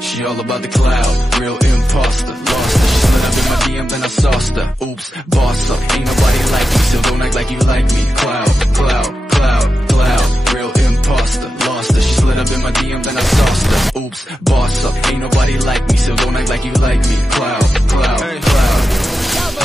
She all about the cloud, real imposter, lost her. She slid up in my DM, then I sauced her. Oops, boss up, ain't nobody like me, so don't act like you like me. Cloud, cloud, cloud, cloud, real imposter, lost her. She slid up in my DM, then I sauced her. Oops, boss up, ain't nobody like me, so don't act like you like me. Cloud, cloud, cloud.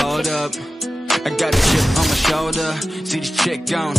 Hold up, I got a chip on my shoulder. See this chick, gone,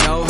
no. know